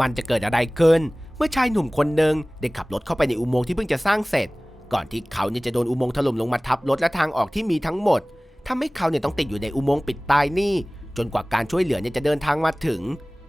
มันจะเกิดอะไรขึ้น เมื่อชายหนุ่มคนหนึ่งได้ขับรถเข้าไปในอุโมงค์ที่เพิ่งจะสร้างเสร็จ ก่อนที่เขาเนี่ยจะโดนอุโมงค์ถล่มลงมาทับรถและทางออกที่มีทั้งหมดทำให้เขาเนี่ยต้องติดอยู่ในอุโมงค์ปิดตายนี่ จนกว่าการช่วยเหลือเนี่ยจะเดินทางมาถึง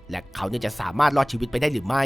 และเขาเนี่ยจะสามารถรอดชีวิตไปได้หรือไม่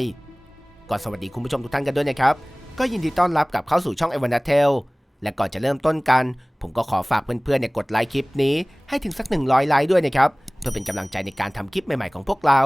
ก็สวัสดีคุณผู้ชมทุกท่านกันด้วยนะครับ ก็ยินดีต้อนรับกับเข้าสู่ช่อง e v a n a t e l และก่อนจะเริ่มต้นกัน ผมก็ขอฝากเพื่อนๆเนี่ยกดไลค์คลิปนี้ให้ถึงสัก 100 ไลค์ด้วยนะครับ เพื่อเป็นกำลังใจในการทำคลิปใหม่ๆของพวกเรา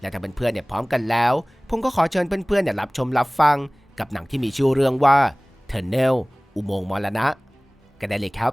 และถ้าเพื่อนๆเนี่ยพร้อมกันแล้ว ผมก็ขอเชิญเพื่อนๆเนี่ยรับชมรับฟัง กับหนังที่มีชื่อเรื่องว่า t u r n e l อุโมงค์มรณะ กันได้เลยครับ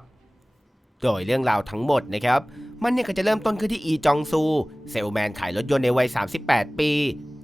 โดยเรื่องราวทั้งหมดนะครับ มันเนี่ยก็จะเริ่มต้นขึ้นที่อีจองซู เซลแมนขายรถยนต์ในวัย 38 ปี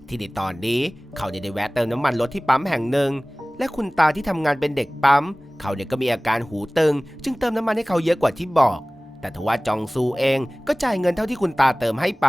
ที่ในตอนนี้เขาเนี่ยได้แวะเติมน้ำมันรถที่ปั๊มแห่งหนึ่ง และคุณตาที่ทำงานเป็นเด็กปั๊ม เขาเนี่ยก็มีอาการหูตึง จึงเติมน้ำมันให้เขาเยอะกว่าที่บอก แต่ทว่าจองซูเองก็จ่ายเงินเท่าที่คุณตาเติมให้ไป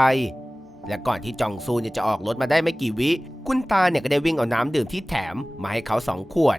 และก่อนที่จองซูเนี่ยจะออกรถมาได้ไม่กี่วิ คุณตาเนี่ยก็ได้วิ่งเอาน้ำดื่มที่แถมมาให้เขาสองขวด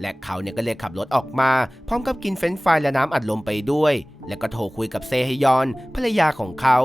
และเขาเนี่ยก็เลยขับรถออกมา พร้อมกับกินเฟรนช์ฟรายและน้ำอัดลมไปด้วย แล้วก็โทรคุยกับเซฮยอน ภรรยาของเขา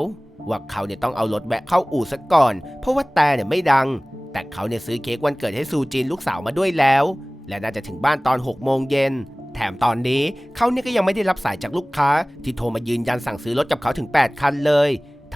ว่าเขาเนี่ยต้องเอารถแวะเข้าอู่ซะก่อน เพราะว่าแต่เนี่ยไม่ดัง แต่เขาเนี่ยซื้อเค้กวันเกิดให้ซูจินลูกสาวมาด้วยแล้ว และน่าจะถึงบ้านตอน6โมงเย็นแถมตอนนี้เขาเนี่ยก็ยังไม่ได้รับสายจากลูกค้า ที่โทรมายืนยันสั่งซื้อรถกับเขาถึง 8 คันเลย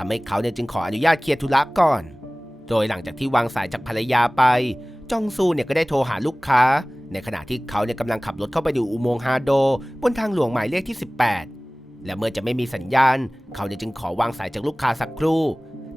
ทำให้เขาเนี่ยจึงขออนุญาตเคลียร์ธุระก่อน โดยหลังจากที่วางสายจากภรรยาไป จองซูเนี่ยก็ได้โทรหาลูกค้า ในขณะที่เขาเนี่ยกำลังขับรถเข้าไปดูอุโมงค์ฮาโด บนทางหลวงหมายเลขที่ 18 และเมื่อจะไม่มีสัญญาณ เขาเนี่ยจึงขอวางสายจากลูกค้าสักครู่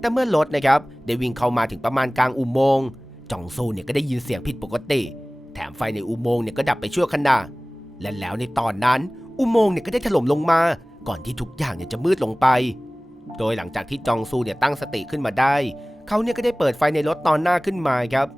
แต่เมื่อรถนะครับได้วิ่งเข้ามาถึงประมาณกลางอุโมงค์จองซูเนี่ยก็ได้ยินเสียงผิดปกติ แถมไฟในอุโมงค์เนี่ยก็ดับไปชั่วขณะและแล้วในตอนนั้น อุโมงค์เนี่ยก็ได้ถล่มลงมา ก่อนที่ทุกอย่างเนี่ยจะมืดลงไป โดยหลังจากที่จองซูเนี่ยตั้งสติขึ้นมาได้ เขาเนี่ยก็ได้เปิดไฟในรถตอนหน้าขึ้นมาครับ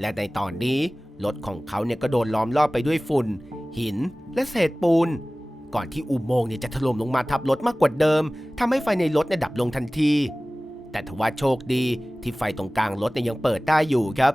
และในตอนนี้รถของเขาเนี่ยก็โดนล้อมรอบไปด้วยฝุ่น หิน และเศษปูน ก่อนที่อุโมงค์เนี่ยจะถล่มลงมาทับรถมากกว่าเดิมทำให้ไฟในรถเนี่ยดับลงทันที แต่ทว่าโชคดีที่ไฟตรงกลางรถเนี่ยยังเปิดได้อยู่ครับ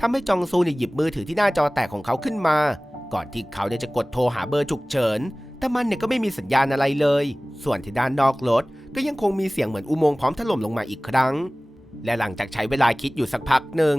ทำให้จองซูเนี่ยหยิบมือถือที่หน้าจอแตกของเขาขึ้นมา ก่อนที่เขาเนี่ยจะกดโทรหาเบอร์ฉุกเฉิน แต่มันเนี่ยก็ไม่มีสัญญาณอะไรเลย ส่วนที่ด้านนอกรถ ก็ยังคงมีเสียงเหมือนอุโมงค์พร้อมถล่มลงมาอีกครั้ง และหลังจากใช้เวลาคิดอยู่สักพักหนึ่ง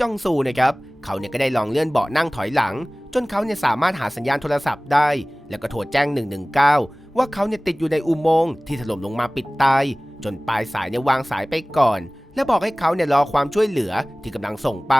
จองซูนะครับเขาเนี่ยก็ได้ลองเลื่อนเบาะนั่งถอยหลัง จนเขาเนี่ยสามารถหาสัญญาณโทรศัพท์ได้ แล้วก็โทรแจ้ง 119 ว่าเขาเนี่ยติดอยู่ในอุโมงค์ที่ถล่มลงมาปิดตาย จนปลายสายเนี่ยวางสายไปก่อน และบอกให้เขาเนี่ยรอความช่วยเหลือที่กำลังส่งไป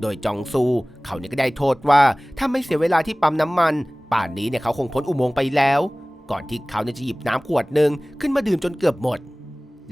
โดยจองซู เขาเนี่ยก็ได้โทษว่าถ้าไม่เสียเวลาที่ปั๊มน้ำมัน ป่านนี้เนี่ยเขาคงพ้นอุโมงค์ไปแล้ว ก่อนที่เขาจะหยิบน้ำขวดหนึ่งขึ้นมาดื่มจนเกือบหมด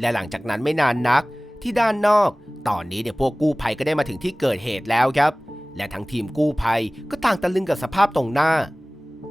และหลังจากนั้นไม่นานนัก ที่ด้านนอก ตอนนี้เนี่ยพวกกู้ภัยก็ได้มาถึงที่เกิดเหตุแล้วครับ และทั้งทีมกู้ภัยก็ต่างตะลึงกับสภาพตรงหน้า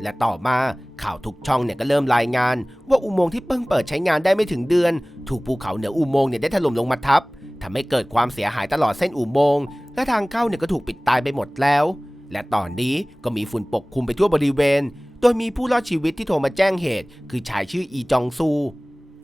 และต่อมาข่าวทุกช่องเนี่ยก็เริ่มรายงาน ว่าอุโมงค์ที่เพิ่งเปิดใช้งานได้ไม่ถึงเดือน ถูกภูเขาเหนืออุโมงค์เนี่ยได้ถล่มลงมาทับทำให้เกิดความเสียหายตลอดเส้นอุโมงค์และทางเข้าเนี่ยก็ถูกปิดตายไปหมดแล้ว และตอนนี้ก็มีฝุ่นปกคลุมไปทั่วบริเวณ โดยมีผู้รอดชีวิตที่โทรมาแจ้งเหตุ คือชายชื่ออีจองซู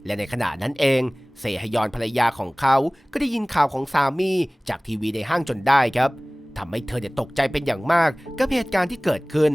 และในขณะนั้นเอง เซฮยอนภรรยาของเขาก็ได้ยินข่าวของซามีจากทีวีในห้างจนได้ครับทำให้เธอเนี่ยตกใจเป็นอย่างมากกับเหตุการณ์ที่เกิดขึ้น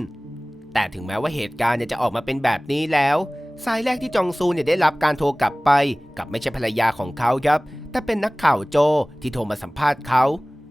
แต่ถึงแม้ว่าเหตุการณ์เนี่ยจะออกมาเป็นแบบนี้แล้วสายแรกที่จองซูเนี่ยได้รับการโทรกลับไปกับไม่ใช่ภรรยาของเขาครับ แต่เป็นนักข่าวโจที่โทรมาสัมภาษณ์เขา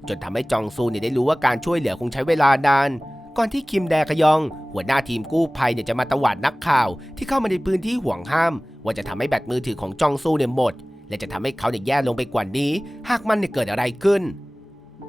จนทำให้จองซูเนี่ยได้รู้ว่าการช่วยเหลือคงใช้เวลานาน ก่อนที่คิมแดขยอง หัวหน้าทีมกู้ภัยเนี่ยจะมาตวาดนักข่าว ที่เข้ามาในพื้นที่ห่วงห้าม ว่าจะทำให้แบตมือถือของจองซูเนี่ยหมด และจะทำให้เขาเนี่ยแย่ลงไปกว่านี้ หากมันเนี่ยเกิดอะไรขึ้น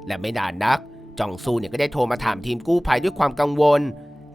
และไม่นานนัก จองซูเนี่ยก็ได้โทรมาถามทีมกู้ภัยด้วยความกังวล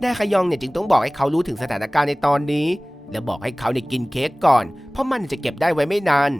แดขยองเนี่ยจึงต้องบอกให้เขารู้ถึงสถานการณ์ในตอนนี้ และบอกให้เขาเนี่ยกินเค้กก่อน เพราะมันจะเก็บได้ไว้ไม่นาน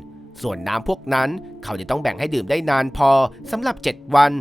ส่วนน้ำพวกนั้น เขาจะต้องแบ่งให้ดื่มได้นานพอสำหรับ 7 วัน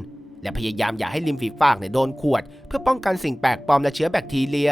และพยายามอย่าให้ริมฝีปากเนี่ยโดนขวด เพื่อป้องกันสิ่งแปลกปลอมและเชื้อแบคทีเรีย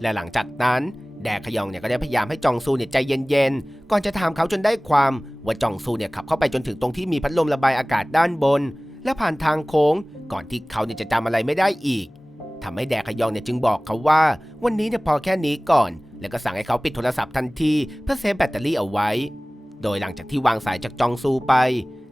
และหลังจากนั้นแดขยองเนี่ยก็ได้พยายามให้จองซูเนี่ยใจเย็นๆ ก่อนจะถามเขาจนได้ความว่าจองซูเนี่ยขับเข้าไปจนถึงตรงที่มีพัดลมระบายอากาศด้านบน และผ่านทางโค้ง ก่อนที่เขาเนี่ยจะจำอะไรไม่ได้อีกทำให้แดขยองเนี่ยจึงบอกเขาว่า วันนี้เนี่ยพอแค่นี้ก่อน แล้วก็สั่งให้เขาปิดโทรศัพท์ทันทีเพื่อเซฟแบตเตอรี่เอาไว้ โดยหลังจากที่วางสายจากจองซูไป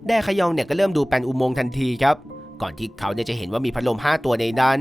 แดขยองเนี่ยก็เริ่มดูแปลนอุโมงค์ทันทีครับ ก่อนที่เขาเนี่ยจะเห็นว่ามีพัดลม 5 ตัวในนั้น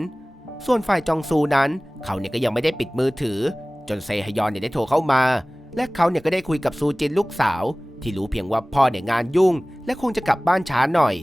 ส่วนฝ่ายจองซูนั้น เขาเนี่ยก็ยังไม่ได้ปิดมือถือ จนเซฮยอนเนี่ยได้โทรเข้ามา และเขาเนี่ยก็ได้คุยกับซูจินลูกสาว ที่รู้เพียงว่าพ่อเนี่ยงานยุ่ง และคงจะกลับบ้านช้าหน่อย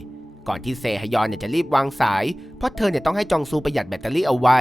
ก่อนที่เซฮยอนเนี่ยจะรีบวางสาย เพราะเธอเนี่ยต้องให้จองซูประหยัดแบตเตอรี่เอาไว้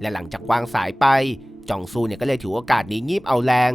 และหลังจากวางสายไป จองซูเนี่ยก็เลยถือโอกาสนี้งีบเอาแรง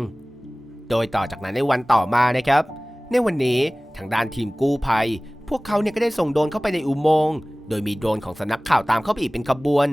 โดยต่อจากนั้นในวันต่อมานะครับ ในวันนี้ทางด้านทีมกู้ภัย พวกเขาเนี่ยก็ได้ส่งโดรนเข้าไปในอุโมงค์โดยมีโดรนของสำนักข่าวตามเข้าไปอีกเป็นขบวน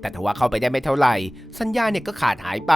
แต่ถ้าว่าเข้าไปได้ไม่เท่าไหร่ สัญญาณเนี่ยก็ขาดหายไป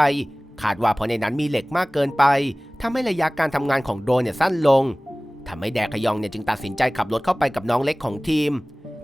ขาดว่าเพราะในนั้นมีเหล็กมากเกินไปทำให้ระยะการทำงานของโดรนเนี่ยสั้นลงทำให้แดกขยองเนี่ยจึงตัดสินใจขับรถเข้าไปกับน้องเล็กของทีม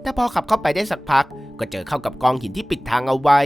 แต่พอขับเข้าไปได้สักพัก ก็เจอเข้ากับกองหินที่ปิดทางเอาไว้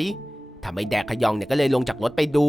ทำให้แดกขยองเนี่ยก็เลยลงจากรถไปดู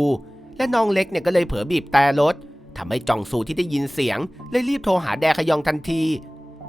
และน้องเล็กเนี่ยก็เลยเผลอบีบแต่รถทำให้จองซูที่ได้ยินเสียงเลยรีบโทรหาแดกขยองทันที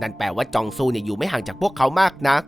นั่นแปลว่าจองซูเนี่ยอยู่ไม่ห่างจากพวกเขามากนัก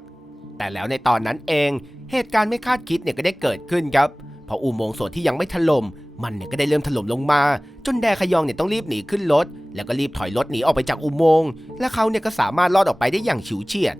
แต่แล้วในตอนนั้นเอง เหตุการณ์ไม่คาดคิดเนี่ยก็ได้เกิดขึ้นครับเพราะอุโมงค์ส่วนที่ยังไม่ถล่มมันเนี่ยก็ได้เริ่มถล่มลงมา จนแดขยองเนี่ยต้องรีบหนีขึ้นรถ แล้วก็รีบถอยรถหนีออกไปจากอุโมงค์และเขาเนี่ยก็สามารถรอดออกไปได้อย่างฉิวเฉียด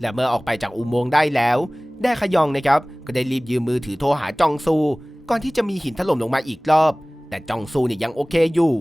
และเมื่อออกไปจากอุโมงค์ได้แล้ว แดขยองนะครับ ก็ได้รีบยืมมือถือโทรหาจองซู ก่อนที่จะมีหินถล่มลงมาอีกรอบ แต่จองซูเนี่ยยังโอเคอยู่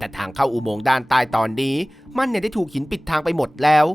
แต่ทางเข้าอุโมงค์ด้านใต้ตอนนี้ มันเนี่ยได้ถูกหินปิดทางไปหมดแล้ว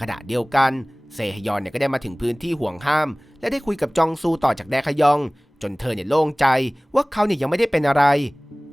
ขณะเดียวกันเซฮยอนเนี่ยก็ได้มาถึงพื้นที่ห่วงห้าม และได้คุยกับจองซูต่อจากแดขยอง จนเธอเนี่ยโล่งใจว่าเขาเนี่ยยังไม่ได้เป็นอะไร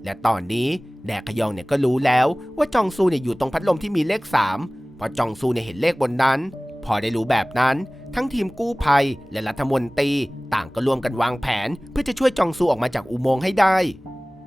และตอนนี้แดกขยองเนี่ยก็รู้แล้วว่าจองซูเนี่ยอยู่ตรงพัดลมที่มีเลข3เพราะจองซูเนี่ยเห็นเลขบนนั้น พอได้รู้แบบนั้นทั้งทีมกู้ภัยและรัฐมนตรีต่างก็ร่วมกันวางแผน เพื่อจะช่วยจองซูออกมาจากอุโมงค์ให้ได้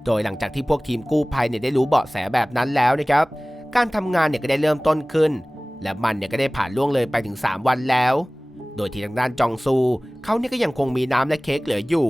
โดยหลังจากที่พวกทีมกู้ภัยเนี่ยได้รู้เบาะแสแบบนั้นแล้วนะครับ การทำงานเนี่ยก็ได้เริ่มต้นขึ้น และมันเนี่ยก็ได้ผ่านล่วงเลยไปถึง 3 วันแล้ว โดยที่ทางด้านจองซูเขาเนี่ยก็ยังคงมีน้ำและเค้กเหลืออยู่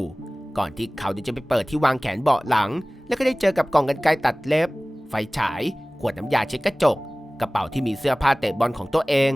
ก่อนที่เขาจะไปเปิดที่วางแขนเบาะหลัง แล้วก็ได้เจอกับกล่องกันไกตัดเล็บ ไฟฉาย ขวดน้ำยาเช็ดกระจก กระเป๋าที่มีเสื้อผ้าเตะบอลของตัวเอง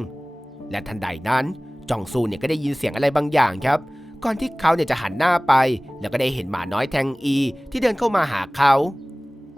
และทันใดนั้นจองซูเนี่ยก็ได้ยินเสียงอะไรบางอย่างครับ ก่อนที่เขาเนี่ยจะหันหน้าไป แล้วก็ได้เห็นหมาน้อยแทงอี ที่เดินเข้ามาหาเขา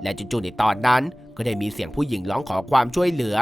และจู่ๆในตอนนั้นก็ได้มีเสียงผู้หญิงร้องขอความช่วยเหลือ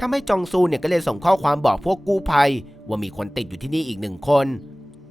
ทำให้จองซูเนี่ยก็เลยส่งข้อความบอกพวกกู้ภัย ว่ามีคนติดอยู่ที่นี่อีกหนึ่งคน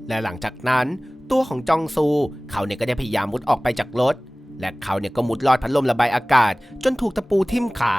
และหลังจากนั้น ตัวของจองซูเขาเนี่ยก็ได้พยายามมุดออกไปจากรถ และเขาเนี่ยก็มุดลอดพัดลมระบายอากาศ จนถูกตะปูทิ่มขา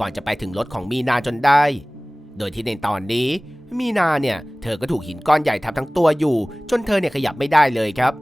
ก่อนจะไปถึงรถของมีนาจนได้ โดยที่ในตอนนี้ มีนาเนี่ยเธอก็ถูกหินก้อนใหญ่ทับทั้งตัวอยู่ จนเธอเนี่ยขยับไม่ได้เลยครับ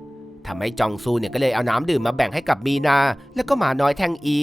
ทำให้จองซูเนี่ยก็เลยเอาน้ำดื่มมาแบ่งให้กับมีนา แล้วก็หมาน้อยแทงอี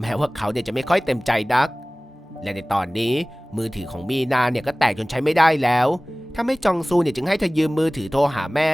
แม้ว่าเขาเนี่ยจะไม่ค่อยเต็มใจนัก และในตอนนี้มือถือของมีนาเนี่ยก็แตกจนใช้ไม่ได้แล้วทำให้จองซูเนี่ยจึงให้เธอยืมมือถือโทรหาแม่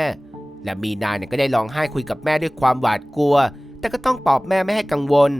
และมีนาเนี่ยก็ได้ร้องไห้คุยกับแม่ด้วยความหวาดกลัว แต่ก็ต้องปลอบแม่ไม่ให้กังวล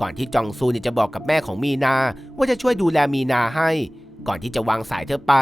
ก่อนที่จองซูเนี่ยจะบอกกับแม่ของมีนา ว่าจะช่วยดูแลมีนาให้ ก่อนที่จะวางสายเธอไป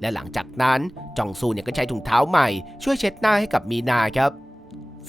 และหลังจากนั้นจองซูเนี่ยก็ใช้ถุงเท้าใหม่ช่วยเช็ดหน้าให้กับมีนาครับ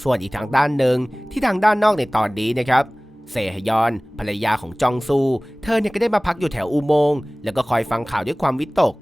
ส่วนอีกทางด้านหนึ่งที่ทางด้านนอกในตอนนี้นะครับเซฮยอน ภรรยาของจองซู เธอเนี่ยก็ได้มาพักอยู่แถวอุโมงค์แล้วก็คอยฟังข่าวด้วยความวิตก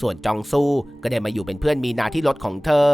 ส่วนจองซูก็ได้มาอยู่เป็นเพื่อนมีนาที่รถของเธอ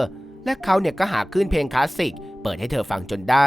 และเขาเนี่ยก็หาขึ้นเพลงคลาสสิก เปิดให้เธอฟังจนได้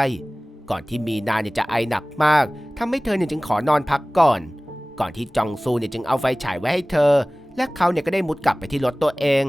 ก่อนที่มีนาเนี่ยจะไอหนักมากทำให้เธอเนี่ยจึงขอนอนพักก่อน ก่อนที่จองซูเนี่ยจึงเอาไฟฉายไว้ให้เธอ และเขาเนี่ยก็ได้มุดกลับไปที่รถตัวเอง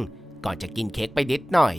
ก่อนจะกินเค้กไปนิดหน่อย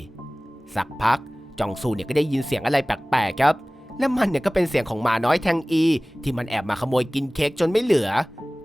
สักพักจองซูเนี่ยก็ได้ยินเสียงอะไรแปลกๆครับ และมันเนี่ยก็เป็นเสียงของหมาน้อยแทงอี ที่มันแอบมาขโมยกินเค้กจนไม่เหลือ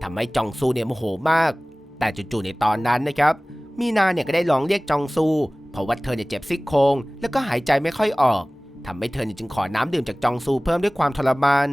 ทำให้จองซูเนี่ยโมโหมาก แต่จู่ๆในตอนนั้นนะครับ มีนาเนี่ยก็ได้ร้องเรียกจองซู เพราะว่าเธอเนี่ยเจ็บซี่โครงแล้วก็หายใจไม่ค่อยออกทำให้เธอเนี่ยจึงขอน้ำดื่มจากจองซูเพิ่มด้วยความทรมาน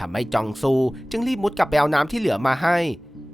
ทำให้จองซูจึงรีบมุดกลับไปเอาน้ำที่เหลือมาให้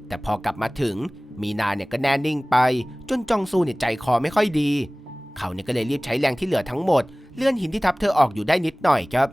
แต่พอกลับมาถึง มีนาเนี่ยก็แน่นิ่งไป จนจองซูเนี่ยใจคอไม่ค่อยดี เขาเนี่ยก็เลยรีบใช้แรงที่เหลือทั้งหมด เลื่อนหินที่ทับเธอออกอยู่ได้นิดหน่อยครับ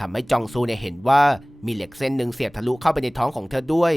ทำให้จองซูเนี่ยเห็นว่ามีเหล็กเส้นหนึ่งเสียบทะลุเข้าไปในท้องของเธอด้วย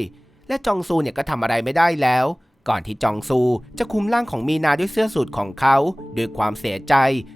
และจองซูเนี่ยก็ทำอะไรไม่ได้แล้ว ก่อนที่จองซูจะคุมร่างของมีนาด้วยเสื้อสูทของเขาด้วยความเสียใจ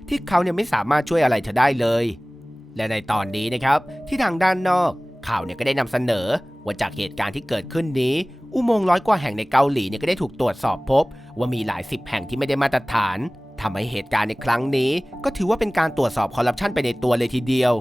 ที่เขาเนี่ยไม่สามารถช่วยอะไรเธอได้เลย และในตอนนี้นะครับที่ทางด้านนอกข่าวเนี่ยก็ได้นำเสนอว่าจากเหตุการณ์ที่เกิดขึ้นนี้ อุโมงค์ร้อยกว่าแห่งในเกาหลีเนี่ยก็ได้ถูกตรวจสอบพบ ว่ามีหลายสิบแห่งที่ไม่ได้มาตรฐานทำให้เหตุการณ์ในครั้งนี้ ก็ถือว่าเป็นการตรวจสอบคอร์รัปชันไปในตัวเลยทีเดียว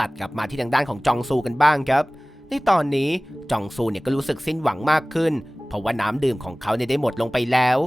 ตัดกลับมาที่ทางด้านของจองซูกันบ้างครับ ในตอนนี้จองซูเนี่ยก็รู้สึกสิ้นหวังมากขึ้น เพราะว่าน้ำดื่มของเขาเนี่ยได้หมดลงไปแล้ว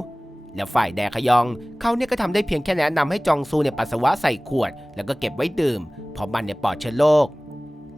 แล้วฝ่ายแดขยอง เขาเนี่ยก็ทำได้เพียงแค่แนะนำให้จองซูเนี่ยปัสสาวะใส่ขวด แล้วก็เก็บไว้ดื่มเพราะมันเนี่ยปลอดเชื้อโรค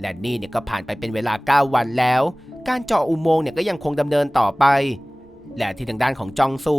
และนี่เนี่ยก็ผ่านไปเป็นเวลา 9 วันแล้ว การเจาะอุโมงค์เนี่ยก็ยังคงดำเนินต่อไป และที่ทางด้านของจองซู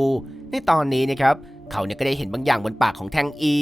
ในตอนนี้นะครับเขาเนี่ยก็ได้เห็นบางอย่างบนปากของแทงอี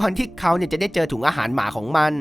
ก่อนที่เขาเนี่ยจะได้เจอถุงอาหารหมาของมัน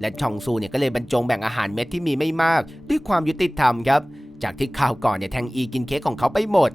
และชองซูเนี่ยก็เลยบรรจงแบ่งอาหารเม็ดที่มีไม่มาก ด้วยความยุติธรรมครับ จากที่ข่าวก่อนเนี่ยแทงอีกินเค้กของเขาไปหมด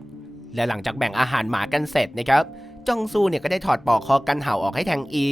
และหลังจากแบ่งอาหารหมากันเสร็จนะครับจองซูเนี่ยก็ได้ถอดปลอกคอกันเห่าออกให้แทงอี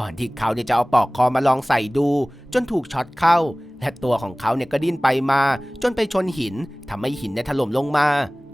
ก่อนที่เขาเนี่ยจะเอาปลอกคอมาลองใส่ดู จนถูกช็อตเข้า และตัวของเขาเนี่ยก็ดิ้นไปมาจนไปชนหินทำให้หินเนี่ยถล่มลงมา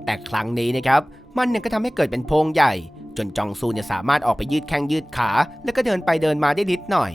แต่ครั้งนี้นะครับ มันเนี่ยก็ทำให้เกิดเป็นโพรงใหญ่ จนจองซูเนี่ยสามารถออกไปยืดแข้งยืดขา แล้วก็เดินไปเดินมาได้นิดหน่อย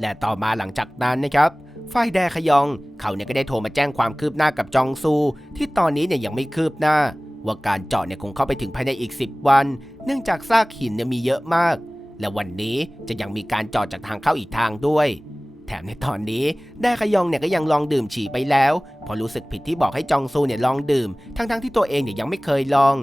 และต่อมาหลังจากนั้นนะครับฝ่ายแดขยองเขาเนี่ยก็ได้โทรมาแจ้งความคืบหน้ากับจองซู ที่ตอนนี้เนี่ยยังไม่คืบหน้า ว่าการเจาะเนี่ยคงเข้าไปถึงภายในอีก 10 วัน เนื่องจากซากหินเนี่ยมีเยอะมาก และวันนี้จะยังมีการเจาะจากทางเข้าอีกทางด้วย แถมในตอนนี้แดขยองเนี่ยก็ยังลองดื่มฉี่ไปแล้วเพอรู้สึกผิดที่บอกให้จองซูเนี่ยลองดื่ม ทั้งๆที่ตัวเองเนี่ยยังไม่เคยลอง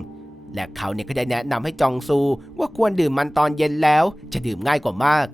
และเขาเนี่ยก็ได้แนะนำให้จองซูว่าควรดื่มมันตอนเย็นแล้ว จะดื่มง่ายกว่ามาก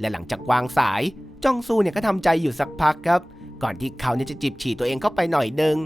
และหลังจากวางสายจองซูเนี่ยก็ทำใจอยู่สักพักครับ ก่อนที่เขาเนี่ยจะจิบฉี่ตัวเองเข้าไปหน่อยหนึ่ง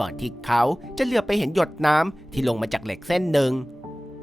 ก่อนที่เขาจะเหลือบไปเห็นหยดน้ำที่ลงมาจากเหล็กเส้นหนึ่ง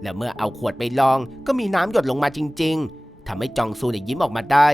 และเมื่อเอาขวดไปลองก็มีน้ำหยดลงมาจริง ๆทำให้จองซูเนี่ยยิ้มออกมาได้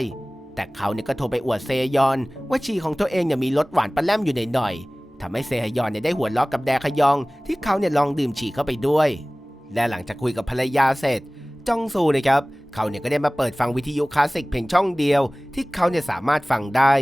แต่เขาเนี่ยก็โทรไปอวดเซยอน ว่าฉี่ของตัวเองเนี่ยมีรสหวานปลาแลมอยู่หน่อยๆทำให้เซฮยอนเนี่ยได้หัวเราะกับแดขยอง ที่เขาเนี่ยลองดื่มฉี่เข้าไปด้วย และหลังจากคุยกับภรรยาเสร็จจองซูนะครับเขาเนี่ยก็ได้มาเปิดฟังวิทยุคลาสสิกเพียงช่องเดียว ที่เขาเนี่ยสามารถฟังได้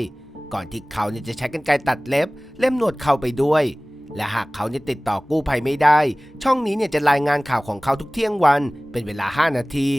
ก่อนที่เขาเนี่ยจะใช้กรรไกรตัดเล็บ เล่มหนวดเขาไปด้วย และหากเขาเนี่ยติดต่อกู้ภัยไม่ได้ ช่องนี้เนี่ยจะรายงานข่าวของเขาทุกเที่ยงวัน เป็นเวลา 5 นาที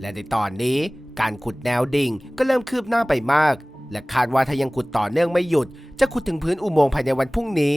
และในตอนนี้ การขุดแนวดิ่งก็เริ่มคืบหน้าไปมาก และคาดว่าถ้ายังขุดต่อเนื่องไม่หยุด จะขุดถึงพื้นอุโมงค์ภายในวันพรุ่งนี้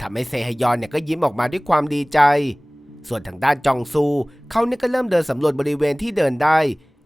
ทำให้เซฮยอนเนี่ยก็ยิ้มออกมาด้วยความดีใจ ส่วนทางด้านจองซูเขาเนี่ยก็เริ่มเดินสำรวจบริเวณที่เดินได้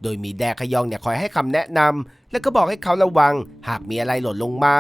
โดยมีแดขยองเนี่ยคอยให้คำแนะนำและก็บอกให้เขาระวัง หากมีอะไรหล่นลงมา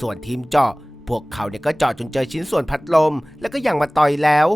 ส่วนทีมเจาะพวกเขาเนี่ยก็เจาะจนเจอชิ้นส่วนพัดลม แล้วก็ยังมาต่อยแล้ว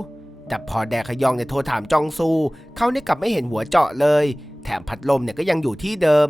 แต่พอแดขยองเนี่ยโทรถามจองซูเขาเนี่ยกลับไม่เห็นหัวเจาะเลย แถมพัดลมเนี่ยก็ยังอยู่ที่เดิม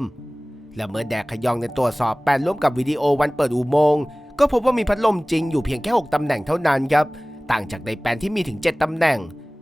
และเมื่อแดกขยองเนี่ยตรวจสอบแปลนร่วมกับวิดีโอวันเปิดอุโมงค์ก็พบว่ามีพัดลมจริงอยู่เพียงแค่ 6 ตำแหน่งเท่านั้นครับ ต่างจากในแปลนที่มีถึง 7 ตำแหน่ง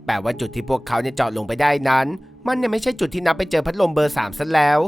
แปลว่าจุดที่พวกเขาเนี่ยเจาะลงไปได้นั้น มันเนี่ยไม่ใช่จุดที่นับไปเจอพัดลมเบอร์3ซะแล้ว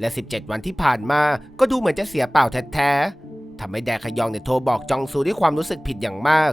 และ 17 วันที่ผ่านมาก็ดูเหมือนจะเสียเปล่าแท้ๆทำให้แดกขยองเนี่ยโทรบอกจองซูด้วยความรู้สึกผิดอย่างมาก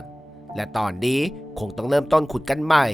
และตอนนี้คงต้องเริ่มต้นขุดกันใหม่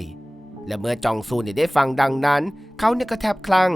และเมื่อจองซูเนี่ยได้ฟังดังนั้น เขาเนี่ยก็แทบคลั่ง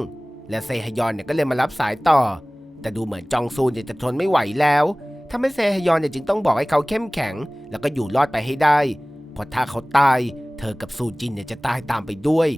และเซฮยอนเนี่ยก็เลยมารับสายต่อ แต่ดูเหมือนจองซูเนี่ยจะทนไม่ไหวแล้วทำให้เซฮยอนเนี่ยจึงต้องบอกให้เขาเข้มแข็ง แล้วก็อยู่รอดไปให้ได้เพราะถ้าเขาตาย เธอกับซูจินเนี่ยจะตายตามไปด้วย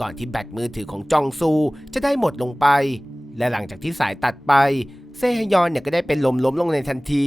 ก่อนที่แบตมือถือของจองซูจะได้หมดลงไป และหลังจากที่สายตัดไปเซฮยอนเนี่ยก็ได้เป็นลมล้มลงในทันที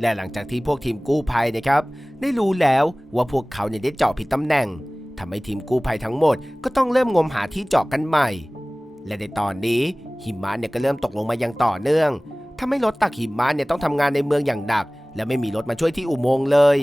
และหลังจากที่พวกทีมกู้ภัยนะครับ ได้รู้แล้วว่าพวกเขาเนี่ยได้เจาะผิดตำแหน่ง ทำให้ทีมกู้ภัยทั้งหมดก็ต้องเริ่มงมหาที่เจาะกันใหม่ และในตอนนี้หิมะเนี่ยก็เริ่มตกลงมาอย่างต่อเนื่องทำให้รถตักหิมะเนี่ยต้องทำงานในเมืองอย่างหนัก และไม่มีรถมาช่วยที่อุโมงค์เลย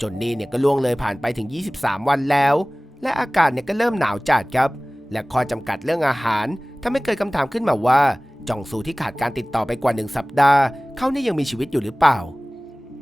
จนนี่เนี่ยก็ล่วงเลยผ่านไปถึง 23 วันแล้ว และอากาศเนี่ยก็เริ่มหนาวจัดครับ และข้อจำกัดเรื่องอาหารทำให้เกิดคำถามขึ้นมาว่าจองซูที่ขาดการติดต่อไปกว่าหนึ่งสัปดาห์เขาเนี่ยยังมีชีวิตอยู่หรือเปล่า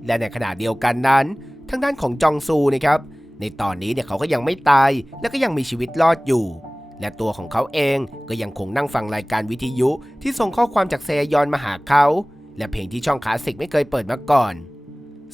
และในขณะเดียวกันนั้น ทางด้านของจองซูนะครับ ในตอนนี้เนี่ยเขาก็ยังไม่ตาย และก็ยังมีชีวิตรอดอยู่ และตัวของเขาเองก็ยังคงนั่งฟังรายการวิทยุที่ส่งข้อความจากเซยอนมาหาเขา และเพลงที่ช่องคลาสสิกไม่เคยเปิดมาก่อน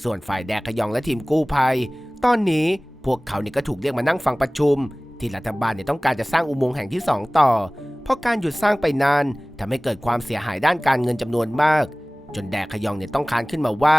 ส่วนฝ่ายแดกขยองและทีมกู้ภัย ตอนนี้พวกเขาเนี่ยก็ถูกเรียกมานั่งฟังประชุม ที่รัฐบาลเนี่ยต้องการจะสร้างอุโมงค์แห่งที่ 2 ต่อ เพราะการหยุดสร้างไปนานทำให้เกิดความเสียหายด้านการเงินจำนวนมาก จนแดกขยองเนี่ยต้องคานขึ้นมาว่า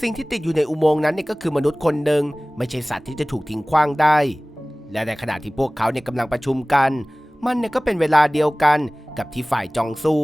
สิ่งที่ติดอยู่ในอุโมงค์นั้นเนี่ยก็คือมนุษย์คนหนึ่งไม่ใช่สัตว์ที่จะถูกทิ้งขว้างได้ และในขณะที่พวกเขาเนี่ยกำลังประชุมกัน มันเนี่ยก็เป็นเวลาเดียวกันกับที่ฝ่ายจองซู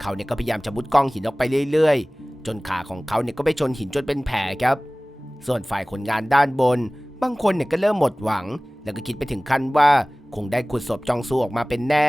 เขาเนี่ยก็พยายามจะมุดกองหินออกไปเรื่อยๆ จนขาของเขาเนี่ยก็ไปชนหินจนเป็นแผลครับ ส่วนฝ่ายคนงานด้านบน บางคนเนี่ยก็เริ่มหมดหวัง แล้วก็คิดไปถึงขั้นว่าคงได้ขุดศพจองซูออกมาเป็นแน่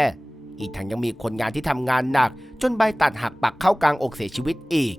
อีกทั้งยังมีคนงานที่ทำงานหนัก จนใบตัดหักปักเข้ากลางอกเสียชีวิตอีก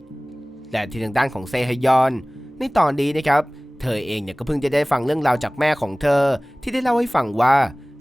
แต่ที่ทางด้านของเซฮยอน ในตอนนี้นะครับ เธอเองเนี่ยก็เพิ่งจะได้ฟังเรื่องราวจากแม่ของเธอ ที่ได้เล่าให้ฟังว่า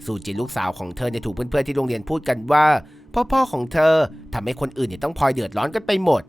สูจินลูกสาวของเธอเนี่ยถูกเพื่อนๆที่โรงเรียนพูดกันว่า พ่อพ่อของเธอทำให้คนอื่นเนี่ยต้องพลอยเดือดร้อนกันไปหมด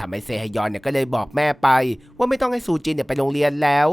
ทำให้เซฮยอนเนี่ยก็เลยบอกแม่ไป ว่าไม่ต้องให้ซูจินเนี่ยไปโรงเรียนแล้ว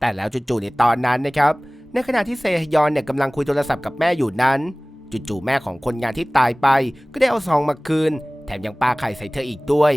แต่แล้วจู่ๆในตอนนั้นนะครับ ในขณะที่เซฮยอนเนี่ยกำลังคุยโทรศัพท์กับแม่อยู่นั้นจู่ๆแม่ของคนงานที่ตายไป ก็ได้เอาซองมาคืน แถมยังปาไข่ใส่เธออีกด้วย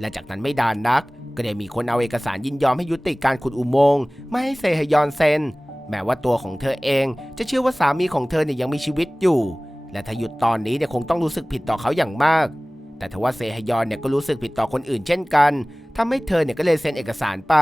และจากนั้นไม่ดานนัก ก็ได้มีคนเอาเอกสารยินยอมให้ยุติการขุดอุโมงค์ไม่ให้เซฮยอนเซ็นแม้ว่าตัวของเธอเองจะเชื่อว่าสามีของเธอเนี่ยยังมีชีวิตอยู่ และถ้าหยุดตอนนี้เนี่ยคงต้องรู้สึกผิดต่อเขาอย่างมาก แต่ทว่าเซฮยอนเนี่ยก็รู้สึกผิดต่อคนอื่นเช่นกันทำให้เธอเนี่ยก็เลยเซ็นเอกสารไป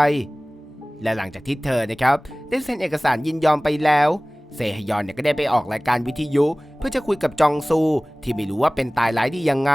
และหลังจากที่เธอนะครับได้เซ็นเอกสารยินยอมไปแล้วเซฮยอนเนี่ยก็ได้ไปออกรายการวิทยุ เพื่อจะคุยกับจองซูที่ไม่รู้ว่าเป็นตายร้ายดียังไง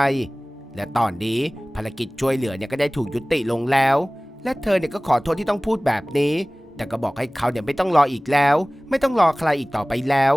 และตอนนี้ ภารกิจช่วยเหลือเนี่ยก็ได้ถูกยุติลงแล้ว และเธอเนี่ยก็ขอโทษที่ต้องพูดแบบนี้ แต่ก็บอกให้เขาเนี่ยไม่ต้องรออีกแล้ว ไม่ต้องรอใครอีกต่อไปแล้ว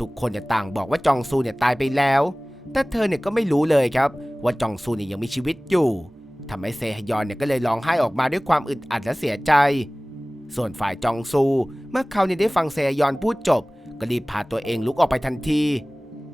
ทุกคนเนี่ยต่างบอกว่าจองซูเนี่ยตายไปแล้ว แต่เธอเนี่ยก็ไม่รู้เลยครับ ว่าจองซูเนี่ยยังมีชีวิตอยู่ทำให้เซฮยอนเนี่ยก็เลยร้องไห้ออกมาด้วยความอึดอัดและเสียใจ ส่วนฝ่ายจองซู เมื่อเขาเนี่ยได้ฟังเซฮยอนพูดจบ ก็รีบพาตัวเองลุกออกไปทันที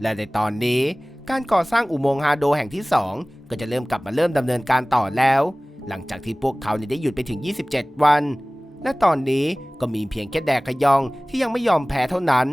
และในตอนนี้การก่อสร้างอุโมงค์ฮาโดแห่งที่2 ก็จะเริ่มกลับมาเริ่มดำเนินการต่อแล้ว หลังจากที่พวกเขาเนี่ยได้หยุดไปถึง 27 วัน และตอนนี้ก็มีเพียงแค่แดกขยองที่ยังไม่ยอมแพ้เท่านั้น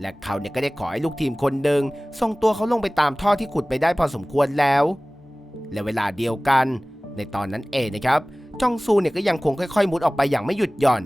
และเขาเนี่ยก็ได้ขอให้ลูกทีมคนหนึ่งส่งตัวเขาลงไปตามท่อที่ขุดไปได้พอสมควรแล้ว และเวลาเดียวกัน ในตอนนั้นเองนะครับจองซูเนี่ยก็ยังคงค่อยๆ มุดออกไปอย่างไม่หยุดหย่อน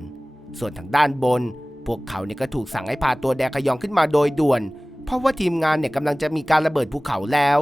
ส่วนทางด้านบน พวกเขาเนี่ยก็ถูกสั่งให้พาตัวแดกขยองขึ้นมาโดยด่วน เพราะว่าทีมงานเนี่ยกำลังจะมีการระเบิดภูเขาแล้ว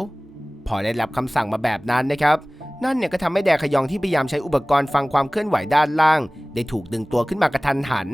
พอได้รับคำสั่งมาแบบนั้นนะครับ นั่นเนี่ยก็ทำให้แดกขยองที่พยายามใช้อุปกรณ์ฟังความเคลื่อนไหวด้านล่าง ได้ถูกดึงตัวขึ้นมากระทันหัน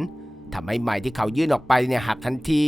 ทำให้ไม้ที่เขายื่นออกไปเนี่ยหักทันที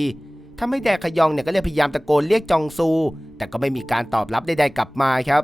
ทำให้แดกขยองเนี่ยก็เลยพยายามตะโกนเรียกจองซู แต่ก็ไม่มีการตอบรับใดๆกลับมาครับ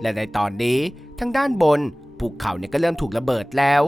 และในตอนนี้ทางด้านบนภูเขาเนี่ยก็เริ่มถูกระเบิดแล้ว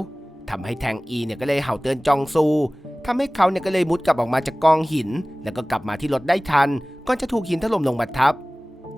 ทำให้แทงอีเนี่ยก็เลยเห่าเตือนจองซูทำให้เขาเนี่ยก็เลยมุดกลับออกมาจากกองหิน แล้วก็กลับมาที่รถได้ทันก่อนจะถูกหินถล่มลงมาทับ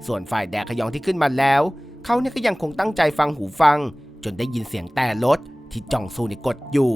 ส่วนฝ่ายแดกขยองที่ขึ้นมาแล้ว เขาเนี่ยก็ยังคงตั้งใจฟังหูฟัง จนได้ยินเสียงแต่รถที่จองซูเนี่ยกดอยู่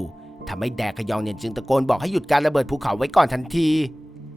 ทำให้แดกขยองเนี่ยจึงตะโกนบอกให้หยุดการระเบิดภูเขาไว้ก่อนทันที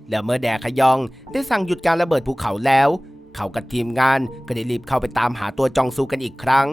แล้วเมื่อแดกขยองได้สั่งหยุดการระเบิดภูเขาแล้ว เขากับทีมงานก็ได้รีบเข้าไปตามหาตัวจองซูกันอีกครั้ง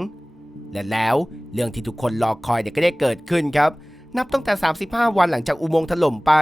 และแล้วเรื่องที่ทุกคนรอคอยเนี่ยก็ได้เกิดขึ้นครับ นับตั้งแต่ 35 วันหลังจากอุโมงค์ถล่มไป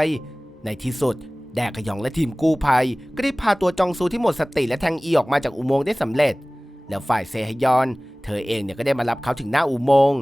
ในที่สุด แดกขยองและทีมกู้ภัย ก็ได้พาตัวจองซูที่หมดสติและแทงอีออกมาจากอุโมงค์ได้สำเร็จ แล้วฝ่ายเซฮยอน เธอเองเนี่ยก็ได้มารับเขาถึงหน้าอุโมงค์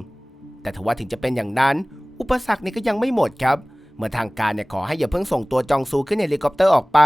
แต่ทว่าถึงจะเป็นอย่างนั้น อุปสรรคเนี่ยก็ยังไม่หมดครับ เมื่อทางการเนี่ยขอให้อย่าเพิ่งส่งตัวจองซูขึ้นเฮลิคอปเตอร์ออกไป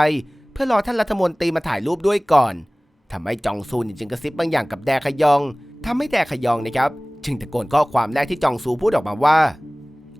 เพื่อรอท่านรัฐมนตรีมาถ่ายรูปด้วยก่อนทำให้จองซูเนี่ยจึงกระซิบบางอย่างกับแดกขยองทำให้แดกขยองนะครับจึงตะโกนข้อความแรกที่จองซูพูดออกมาว่า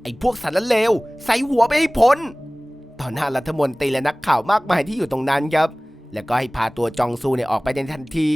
ไอ้พวกสารเลวใส่หัวไปให้พ้น ต่อหน้ารัฐมนตรีและนักข่าวมากมายที่อยู่ตรงนั้นครับ แล้วก็ให้พาตัวจองซูเนี่ยออกไปในทันที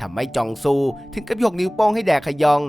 ทำให้จองซูถึงกับยกนิ้วโป้งให้แดขยอง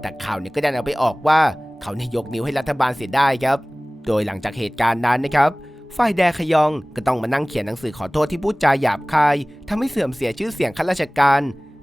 แต่ข่าวเนี่ยก็ดันเอาไปออกว่าเขาเนี่ยยกนิ้วให้รัฐบาลเสียได้ครับ โดยหลังจากเหตุการณ์นั้นนะครับ ฝ่ายแดขยองก็ต้องมานั่งเขียนหนังสือขอโทษที่พูดจาหยาบคายทำให้เสื่อมเสียชื่อเสียงข้าราชการ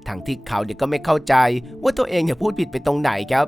ทั้งที่เขาเนี่ยก็ไม่เข้าใจ ว่าตัวเองเนี่ยพูดผิดไปตรงไหนครับ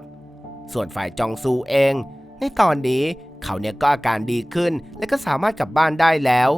ส่วนฝ่ายจองซูเอง ในตอนนี้ เขาเนี่ยก็อาการดีขึ้น และก็สามารถกลับบ้านได้แล้ว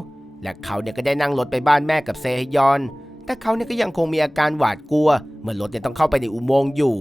และเขาเนี่ยก็ได้นั่งรถไปบ้านแม่กับเซฮยอน แต่เขาเนี่ยก็ยังคงมีอาการหวาดกลัว เมื่อรถเนี่ยต้องเข้าไปในอุโมงค์อยู่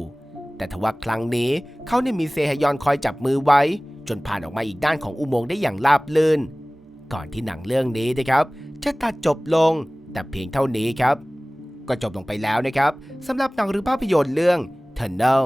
แต่ทว่าครั้งนี้เขาเนี่ยมีเซฮยอนคอยจับมือไว้ จนผ่านออกมาอีกด้านของอุโมงค์ได้อย่างราบรื่น ก่อนที่หนังเรื่องนี้นะครับ จะตัดจบลง แต่เพียงเท่านี้ครับ ก็จบลงไปแล้วนะครับสำหรับหนังหรือภาพยนตร์เรื่อง Tunnel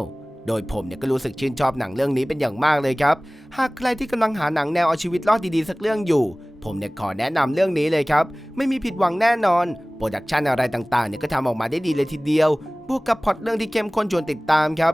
โดยผมเนี่ยก็รู้สึกชื่นชอบหนังเรื่องนี้เป็นอย่างมากเลยครับ หากใครที่กำลังหาหนังแนวเอาชีวิตรอดดีๆสักเรื่องอยู่ ผมเนี่ยขอแนะนำเรื่องนี้เลยครับ ไม่มีผิดหวังแน่นอน โปรดักชันอะไรต่างๆเนี่ยก็ทำออกมาได้ดีเลยทีเดียว บวกกับพล็อตเรื่องที่เข้มข้นชวนติดตามครับ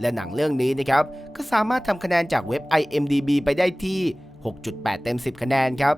และหนังเรื่องนี้นะครับ ก็สามารถทำคะแนนจากเว็บ IMDB ไปได้ที่ 6.8 เต็ม 10 คะแนนครับ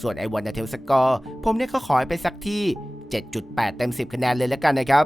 ส่วนไอวันเทลสกอร์ผมเนี่ยก็ขอไปสักที่ 7.8 เต็ม 10 คะแนนเลยแล้วกันนะครับ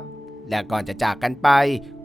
และก่อนจะจากกันไป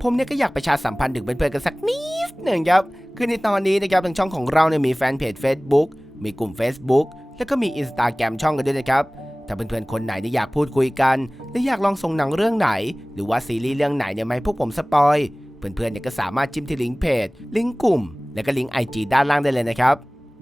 ผมเนี่ยก็อยากประชาสัมพันธ์ถึงเพื่อนๆกันสักนิดหนึ่งครับ คือในตอนนี้นะครับทางช่องของเราเนี่ยมีแฟนเพจ Facebook มีกลุ่ม Facebook แล้วก็มี Instagram ช่องกันด้วยนะครับ ถ้าเพื่อนๆคนไหนที่อยากพูดคุยกัน หรืออยากลองส่งหนังเรื่องไหน หรือว่าซีรีส์เรื่องไหนเนี่ยมาให้พวกผมสปอย เพื่อนๆเนี่ยก็สามารถจิ้มที่ลิงก์เพจ ลิงก์กลุ่ม แล้วก็ลิงก์ IG ด้านล่างได้เลยนะครับ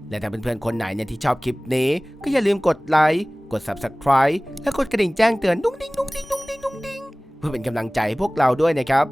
และถ้าเพื่อนๆคนไหนเนี่ยที่ชอบคลิปนี้ ก็อย่าลืมกดไลค์ กด Subscribe และกดกระดิ่งแจ้งเตือนดุ้งดิ้งดุ้งดิ้งดุ้ง เพื่อเป็นกำลังใจให้พวกเราด้วยนะครับ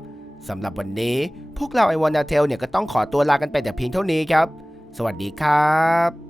สำหรับวันนี้พวกเราไอวอนาเทลเนี่ยก็ต้องขอตัวลากันไปแต่เพียงเท่านี้ครับ สวัสดีครับ